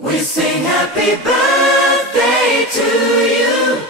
We sing happy birthday to you,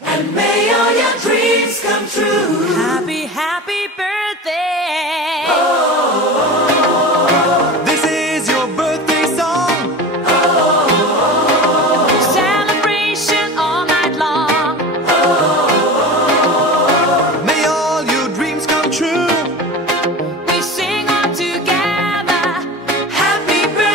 and may all your dreams come true.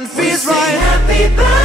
one feels right. Happy birthday.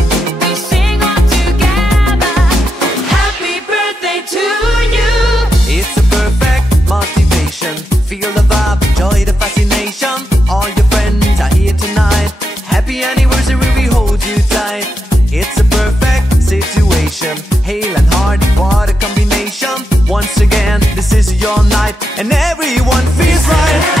Enjoy the fascination, all your friends are here tonight. Happy anniversary, we hold you tight. It's a perfect situation. Hail and hearty, what a combination. Once again, this is your night, and everyone feels right.